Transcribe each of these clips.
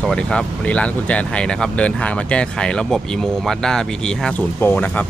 สวัสดีครับ วันนี้ร้านกุญแจไทยนะครับ เดินทางมาแก้ไขระบบ EMO Mazda BT 50 Pro นะครับ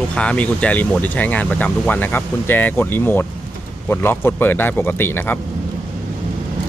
ลูกค้ามีกุญแจรีโมทที่ใช้งานประจำทุกวันนะครับ กุญแจกดรีโมท กดล็อกกดเปิดได้ปกตินะครับ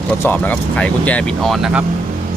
ทดสอบนะครับ ไขกุญแจบิดออนนะครับ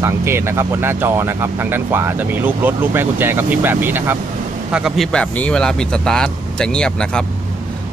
สังเกตนะครับบนหน้าจอนะครับ ทางด้านขวาจะมีรูปรถรูปแม่กุญแจกระพริบแบบนี้นะครับ ถ้ากระพริบแบบนี้เวลาบิดสตาร์ทจะเงียบนะครับ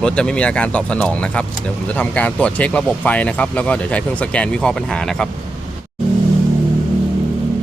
รถจะไม่มีอาการตอบสนองนะครับ เดี๋ยวผมจะทำการตรวจเช็คระบบไฟนะครับ แล้วก็เดี๋ยวใช้เครื่องสแกนวิเคราะห์ปัญหานะครับ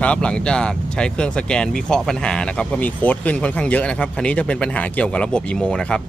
ครับ หลังจากใช้เครื่องสแกนวิเคราะห์ปัญหานะครับก็มีโค้ดขึ้นค่อนข้างเยอะนะครับคันนี้จะเป็นปัญหาเกี่ยวกับระบบ EMO นะครับ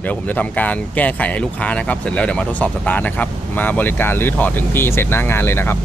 เดี๋ยวผมจะทำการแก้ไขให้ลูกค้านะครับ เสร็จแล้วเดี๋ยวมาทดสอบสตาร์ทนะครับ มาบริการหรือถอดถึงที่เสร็จหน้างงานเลยนะครับ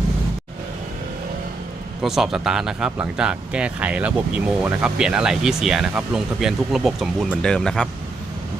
ทดสอบสตาร์ทนะครับ หลังจากแก้ไขระบบ EMO นะครับ เปลี่ยนอะไหล่ที่เสียนะครับ ลงทะเบียนทุกระบบสมบูรณ์เหมือนเดิมนะครับ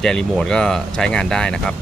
แจรีโมทก็ใช้งานได้นะครับ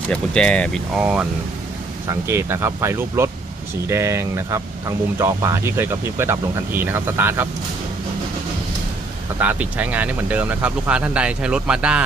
เสียบกุญแจบิดออน สังเกตนะครับ ไฟรูปรถ สีแดงนะครับ ทางมุมจอขวาที่เคยกระพริบก็ดับลงทันทีนะครับ สตาร์ทครับ สตาร์ทติดใช้งานได้เหมือนเดิมนะครับ ลูกค้าท่านใดใช้รถ Mazda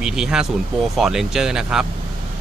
BT 50 Pro Ford Ranger นะครับ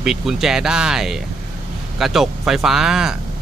บิดกุญแจได้ กระจกไฟฟ้า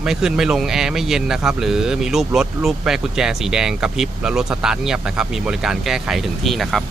ไม่ขึ้นไม่ลงแอร์ไม่เย็นนะครับ หรือมีรูปรถรูปแปรกุญแจสีแดงกระพริบแล้วรถสตาร์ทเงียบนะครับ มีบริการแก้ไขถึงที่นะครับ